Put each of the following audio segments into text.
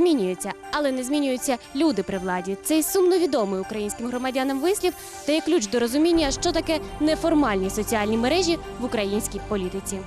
Змінюється, але не змінюються люди при владі. Цей сумно відомий українським громадянам вислів дає ключ до розуміння, що таке неформальні соціальні мережі в українській політиці.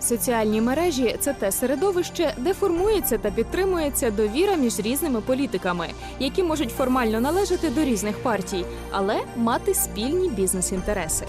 Соціальні мережі це те середовище, де формується та підтримується довіра між різними політиками, які можуть формально належати до різних партій, але мати спільні бізнес-інтереси.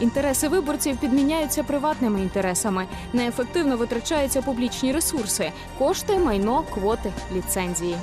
Інтереси виборців підміняються приватними інтересами, неефективно витрачаються публічні ресурси, кошти, майно, квоти, ліцензії.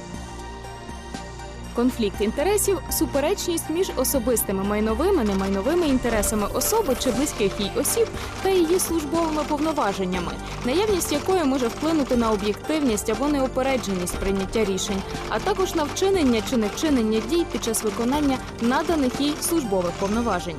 Конфлікт інтересів суперечність між особистими майновими, немайновими інтересами особи чи близьких їй осіб та її службовими повноваженнями, наявність якої може вплинути на об'єктивність або неупередженість прийняття рішень, а також на вчинення чи невчинення дій під час виконання наданих їй службових повноважень.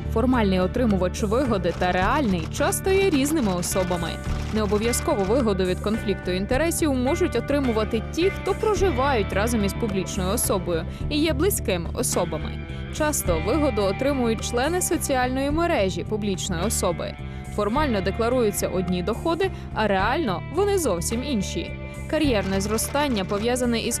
Формальний отримувач вигоди та реальний часто є різними особами. Не обов'язково вигоду від конфлікту інтересів можуть отримувати ті, хто проживають разом із публічною особою і є близькими особами. Часто вигоду отримують члени соціальної мережі публічної особи. Формально декларуються одні доходи, а реально вони зовсім інші. Кар'єрне зростання пов'язане із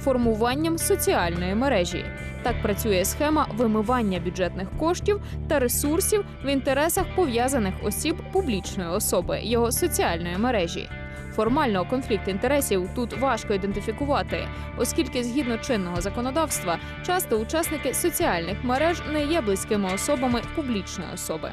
формуванням соціальної мережі. Так працює схема вимивання бюджетних коштів та ресурсів в інтересах пов'язаних осіб публічної особи, його соціальної мережі. Формально конфлікт інтересів тут важко ідентифікувати, оскільки згідно чинного законодавства часто учасники соціальних мереж не є близькими особами публічної особи.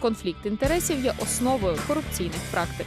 Конфлікт інтересів є основою корупційних практик.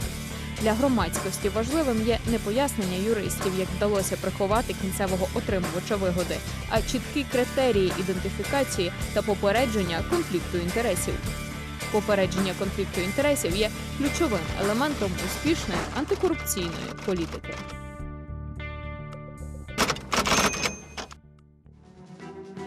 Для громадськості важливим є не пояснення юристів, як вдалося приховати кінцевого отримувача вигоди, а чіткі критерії ідентифікації та попередження конфлікту інтересів. Попередження конфлікту інтересів є ключовим елементом успішної антикорупційної політики.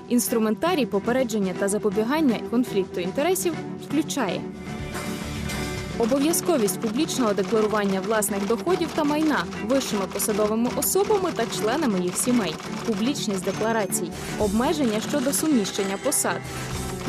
Інструментарій попередження та запобігання конфлікту інтересів включає обов'язковість публічного декларування власних доходів та майна вищими посадовими особами та членами їх сімей, публічність декларацій, обмеження щодо суміщення посад,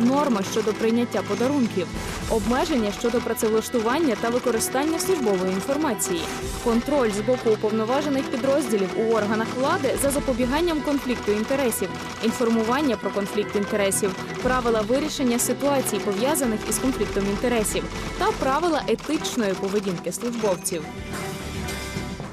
норми щодо прийняття подарунків, обмеження щодо працевлаштування та використання службової інформації, контроль з боку уповноважених підрозділів у органах влади за запобіганням конфлікту інтересів, інформування про конфлікт інтересів, правила вирішення ситуацій, пов'язаних із конфліктом інтересів, та правила етичної поведінки службовців.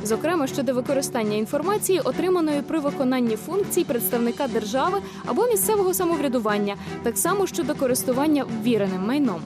Зокрема, щодо використання інформації, отриманої при виконанні функцій представника держави або місцевого самоврядування, так само щодо користування ввіреним майном.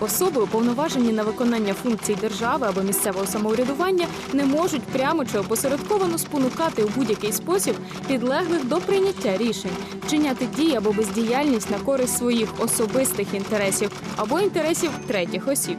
Особи, уповноважені на виконання функцій держави або місцевого самоврядування, не можуть прямо чи опосередковано спонукати у будь-який спосіб підлеглих до прийняття рішень, вчиняти дії або бездіяльність на користь своїх особистих інтересів або інтересів третіх осіб.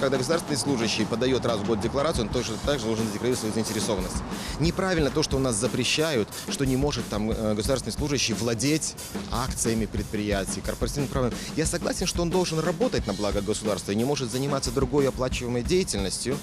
Когда государственный служащий подает раз в год декларацию, он тоже также должен декларировать свою заинтересованность. Неправильно то, что у нас запрещают, что не может там э, государственный служащий владеть акциями предприятий, корпоративным правом. Я согласен, что он должен работать на благо государства и не может заниматься другой оплачиваемой деятельностью.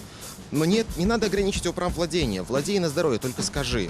Но нет, не надо ограничить его прав владения. Владей на здоровье, только скажи.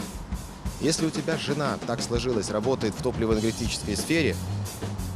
Если у тебя жена так сложилась, работает в топливо-энергетической сфере,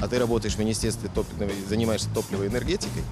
а ты работаешь в Министерстве топливной, занимаешься топливой и энергетикой,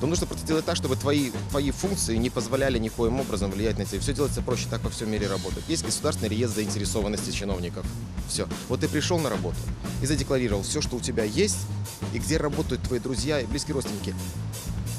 то нужно просто делать так, чтобы твои, твои функции не позволяли никоим образом влиять на тебя. Все делается проще, так во всем мире работает. Есть государственный реестр заинтересованности чиновников. Все. Вот ты пришел на работу и задекларировал все, что у тебя есть, и где работают твои друзья и близкие родственники.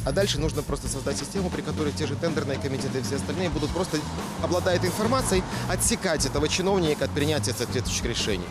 А дальше нужно просто создать систему, при которой те же тендерные комитеты и все остальные будут просто, обладая этой информацией, отсекать этого чиновника от принятия соответствующих решений.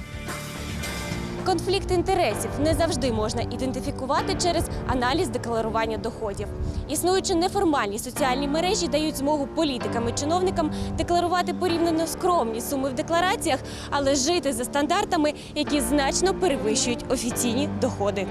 Конфлікт інтересів не завжди можна ідентифікувати через аналіз декларування доходів. Існуючі неформальні соціальні мережі дають змогу політикам і чиновникам декларувати порівняно скромні суми в деклараціях, але жити за стандартами, які значно перевищують офіційні доходи.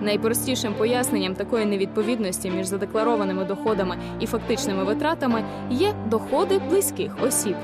Найпростішим поясненням такої невідповідності між задекларованими доходами і фактичними витратами є доходи близьких осіб.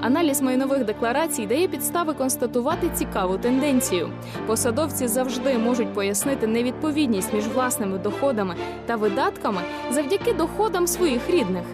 Аналіз майнових декларацій дає підстави констатувати цікаву тенденцію. Посадовці завжди можуть пояснити невідповідність між власними доходами та видатками завдяки доходам своїх рідних.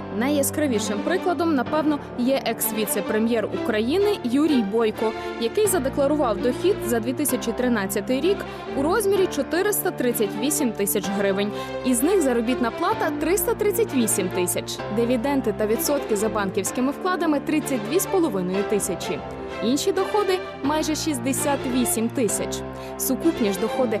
Найяскравішим прикладом, напевно, є екс-віце-прем'єр України Юрій Бойко, який задекларував дохід за 2013 рік у розмірі 438 тисяч гривень. Із них заробітна плата 338 тисяч, дивіденти та відсотки за банківськими вкладами 32,5 тисячі. Інші доходи майже 68 тисяч. Сукупні ж доходи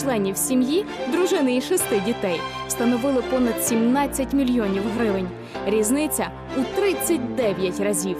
членів сім'ї, дружини і шести дітей становили понад 17 мільйонів гривень. Різниця у 39 разів.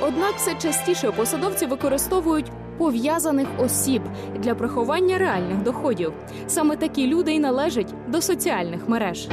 Однак все частіше посадовці використовують пов'язаних осіб для приховання реальних доходів. Саме такі люди й належать до соціальних мереж.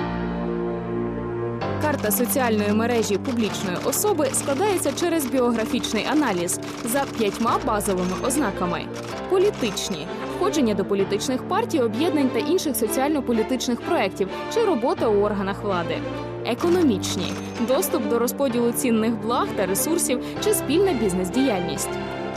Карта соціальної мережі публічної особи складається через біографічний аналіз за п'ятьма базовими ознаками: політичні. Входження до політичних партій, об'єднань та інших соціально-політичних проєктів чи робота у органах влади. Економічні. Доступ до розподілу цінних благ та ресурсів чи спільна бізнес-діяльність,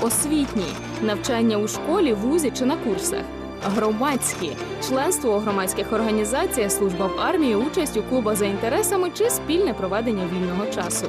освітні. Навчання у школі, вузі чи на курсах, громадські членство у громадських організаціях, служба в армії, участь у клубах за інтересами чи спільне проведення вільного часу,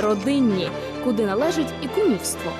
родинні, куди належить і кумівство.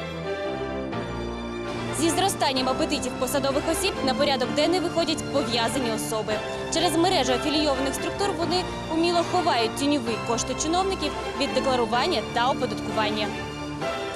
Зі зростанням апетитів посадових осіб на порядок денний виходять пов'язані особи. Через мережу афілійованих структур вони уміло ховають тіньові кошти чиновників від декларування та оподаткування.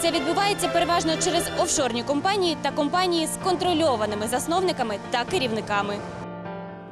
Це відбувається переважно через офшорні компанії та компанії з контрольованими засновниками та керівниками.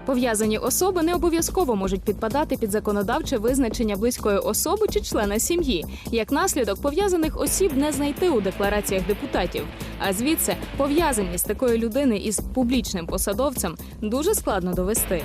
Пов'язані особи не обов'язково можуть підпадати під законодавче визначення близької особи чи члена сім'ї. Як наслідок, пов'язаних осіб не знайти у деклараціях депутатів. А звідси пов'язаність такої людини із публічним посадовцем дуже складно довести.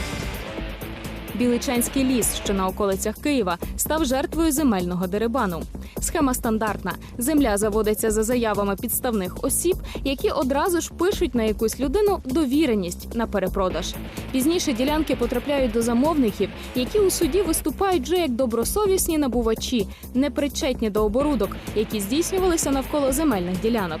Біличанський ліс, що на околицях Києва, став жертвою земельного дерибану. Схема стандартна: земля заводиться за заявами підставних осіб, які одразу ж пишуть на якусь людину довіреність на перепродаж. Пізніше ділянки потрапляють до замовників, які у суді виступають вже як добросовісні набувачі, непричетні до оборудок, які здійснювалися навколо земельних ділянок.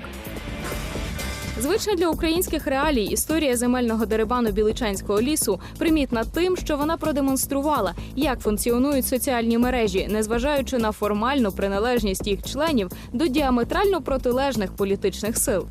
Звична для українських реалій історія земельного дерибану Біличанського лісу примітна тим, що вона продемонструвала, як функціонують соціальні мережі, незважаючи на формальну приналежність їх членів до діаметрально протилежних політичних сил.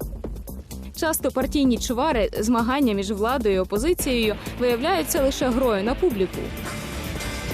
Часто партійні чвари, змагання між владою і опозицією виявляються лише грою на публіку.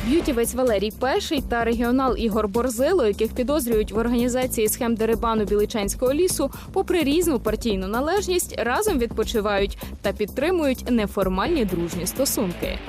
Б'ютівець Валерій Пеший та регіонал Ігор Борзило, яких підозрюють в організації схем дерибану Біличанського лісу, попри різну партійну належність, разом відпочивають та підтримують неформальні дружні стосунки.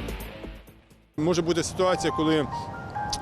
Може бути ситуація, коли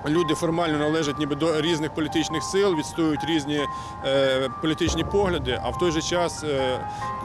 люди формально належать ніби до різних політичних сил, відстоюють різні е, політичні погляди, а в той же час, е,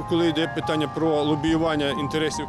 коли йде питання про лобіювання інтересів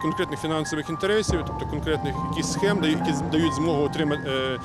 конкретних фінансових інтересів, тобто конкретних якісь схем, які дають змогу отримати, е,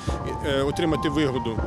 е, отримати вигоду.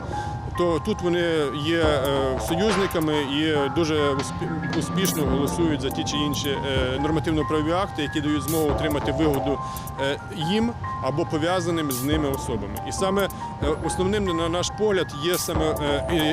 То тут вони є е, союзниками і дуже успі- успішно голосують за ті чи інші е, нормативно-правові акти, які дають змогу отримати вигоду е, їм або пов'язаним з ними особами. І саме основним, на наш погляд, є саме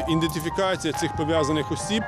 ідентифікація цих пов'язаних осіб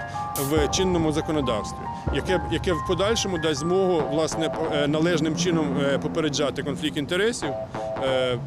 в чинному законодавстві, яке, яке в подальшому дасть змогу власне належним чином попереджати конфлікт інтересів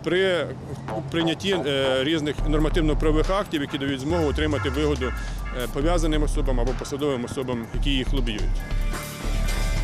при прийнятті різних нормативно-правових актів, які дають змогу отримати вигоду е, пов'язаним особам або посадовим особам, які їх лобіюють.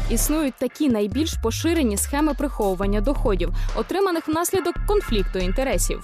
Існують такі найбільш поширені схеми приховування доходів, отриманих внаслідок конфлікту інтересів,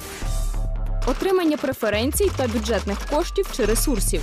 отримання преференцій та бюджетних коштів чи ресурсів.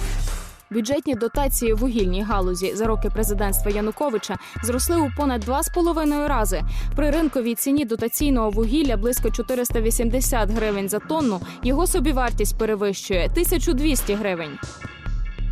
Бюджетні дотації вугільній галузі за роки президентства Януковича зросли у понад 2,5 рази. При ринковій ціні дотаційного вугілля близько 480 гривень за тонну. Його собівартість перевищує 1200 гривень.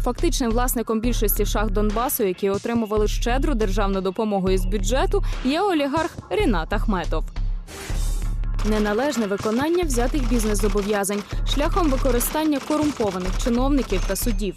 Фактичним власником більшості шахт Донбасу, які отримували щедру державну допомогу із бюджету, є олігарх Рінат Ахметов. Неналежне виконання взятих бізнес-зобов'язань шляхом використання корумпованих чиновників та судів.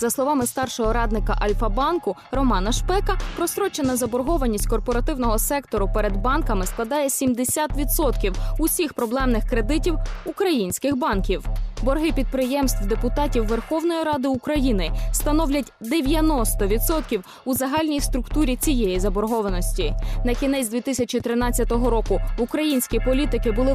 За словами старшого радника Альфа-банку Романа Шпека, прострочена заборгованість корпоративного сектору перед банками складає 70% усіх проблемних кредитів українських банків. Борги підприємств депутатів Верховної Ради України становлять 90% у загальній структурі цієї заборгованості. На кінець 2013 року українські політики були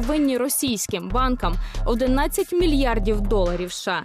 винні російським банкам 11 мільярдів доларів. США.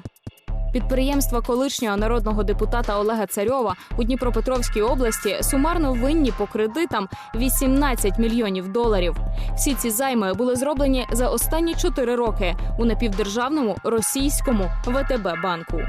Підприємства колишнього народного депутата Олега Царьова у Дніпропетровській області сумарно винні по кредитам 18 мільйонів доларів. Всі ці займи були зроблені за останні 4 роки у напівдержавному російському ВТБ банку.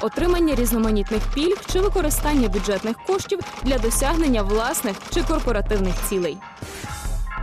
Отримання різноманітних пільг чи використання бюджетних коштів для досягнення власних чи корпоративних цілей.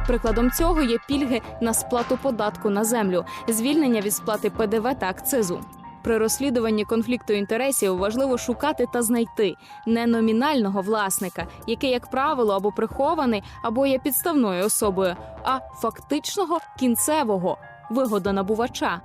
Прикладом цього є пільги на сплату податку на землю, звільнення від сплати ПДВ та акцизу. При розслідуванні конфлікту інтересів важливо шукати та знайти не номінального власника, який, як правило, або прихований, або є підставною особою, а фактичного кінцевого вигодонабувача.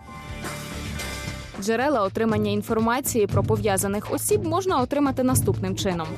Джерела отримання інформації про пов'язаних осіб можна отримати наступним чином.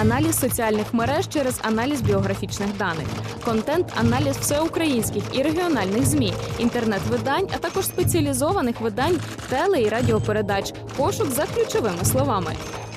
Аналіз соціальних мереж через аналіз біографічних даних, контент-аналіз всеукраїнських і регіональних змі, інтернет-видань, а також спеціалізованих видань теле і радіопередач, пошук за ключовими словами,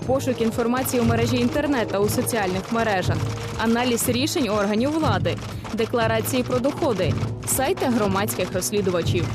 пошук інформації у мережі інтернет та у соціальних мережах, аналіз рішень органів влади, декларації про доходи, сайти громадських розслідувачів.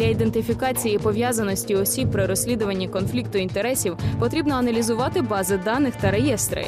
Для ідентифікації пов'язаності осіб при розслідуванні конфлікту інтересів потрібно аналізувати бази даних та реєстри.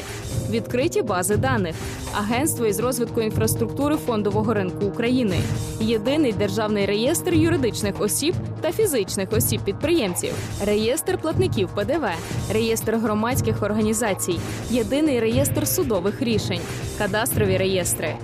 Відкриті бази даних, Агентство із розвитку інфраструктури фондового ринку України, єдиний державний реєстр юридичних осіб та фізичних осіб підприємців, реєстр платників ПДВ, реєстр громадських організацій, єдиний реєстр судових рішень, кадастрові реєстри.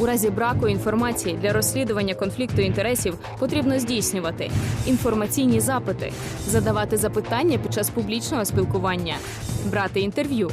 У разі браку інформації для розслідування конфлікту інтересів потрібно здійснювати інформаційні запити, задавати запитання під час публічного спілкування, брати інтерв'ю.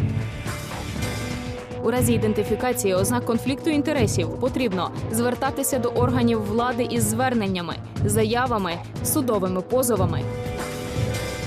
У разі ідентифікації ознак конфлікту інтересів потрібно звертатися до органів влади із зверненнями, заявами, судовими позовами,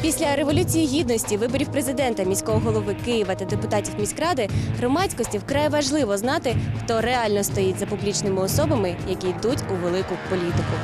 Після революції гідності, виборів президента, міського голови Києва та депутатів міськради громадськості вкрай важливо знати, хто реально стоїть за публічними особами, які йдуть у велику політику.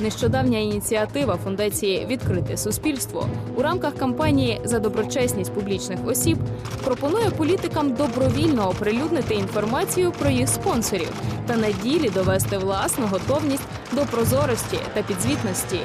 Нещодавня ініціатива фундації Відкрите суспільство у рамках кампанії за доброчесність публічних осіб пропонує політикам добровільно оприлюднити інформацію про їх спонсорів та на ділі довести власну готовність до прозорості та підзвітності.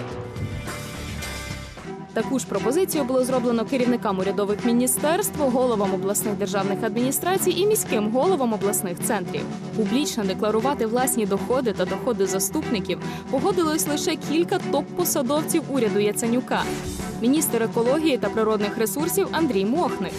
Таку ж пропозицію було зроблено керівникам урядових міністерств, головам обласних державних адміністрацій і міським головам обласних центрів. Публічно декларувати власні доходи та доходи заступників погодилось лише кілька топ-посадовців уряду Яценюка: міністр екології та природних ресурсів Андрій Мохник,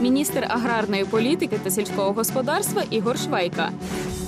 міністр аграрної політики та сільського господарства Ігор Швайка,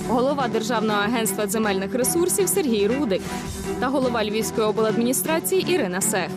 голова Державного агентства земельних ресурсів Сергій Рудик та голова Львівської обладміністрації Ірина Сех.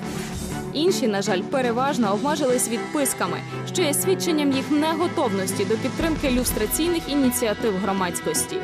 Інші, на жаль, переважно обмежились відписками, що є свідченням їх неготовності до підтримки люстраційних ініціатив громадськості.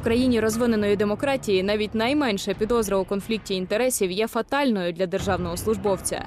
В країні розвиненої демократії навіть найменша підозра у конфлікті інтересів є фатальною для державного службовця.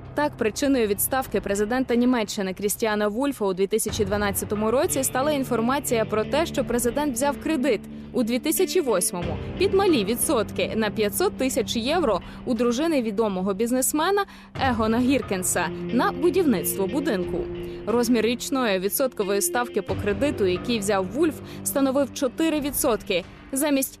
Так, причиною відставки президента Німеччини Крістіана Вульфа у 2012 році стала інформація про те, що президент взяв кредит у 2008-му під малі відсотки на 500 тисяч євро у дружини відомого бізнесмена Егона Гіркенса на будівництво будинку. Розмір річної відсоткової ставки по кредиту, який взяв Вульф, становив 4% замість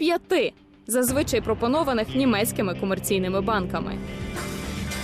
5%, зазвичай пропонованих німецькими комерційними банками.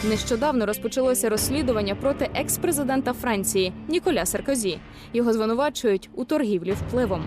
Нещодавно розпочалося розслідування проти екс-президента Франції Ніколя Саркозі. Його звинувачують у торгівлі впливом.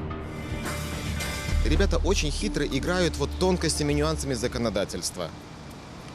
Ребята очень хитро играют вот тонкостями, нюансами законодательства.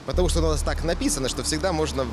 Потому что у нас так написано, что всегда можно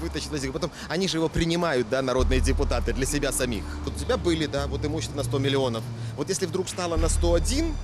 вытащить на язык. Потом они же его принимают, да, народные депутаты, для себя самих. Вот у тебя были, да, вот имущество на 100 миллионов. Вот если вдруг стало на 101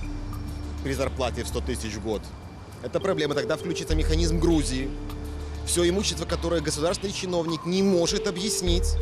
при зарплате в 100 тысяч в год, это проблема. Тогда включится механизм Грузии. Все имущество, которое государственный чиновник не может объяснить,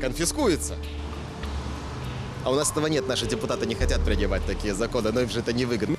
конфискуется. А у нас этого нет, наши депутаты не хотят принимать такие законы, но им же это невыгодно.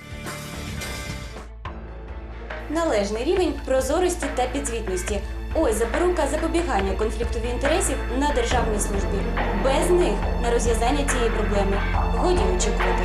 належний рівень прозорості та підзвітності. Ось запорука запобігання конфліктові інтересів на державній службі. Без них на розв'язання цієї проблеми годі очікувати.